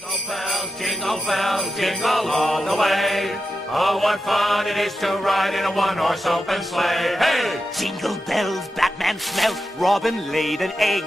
Jingle bells, jingle bells, jingle all the way. Oh, what fun it is to ride in a one-horse open sleigh. Hey! Jingle bells, Batman smelt, Robin laid an egg.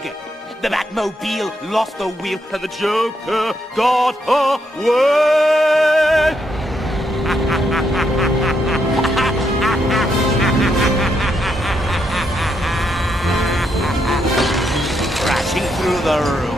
The Batmobile lost the wheel, and the Joker got away. Crashing through the roof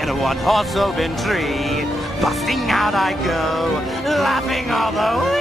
in a one-horse open tree. Busting out I go, laughing all the way.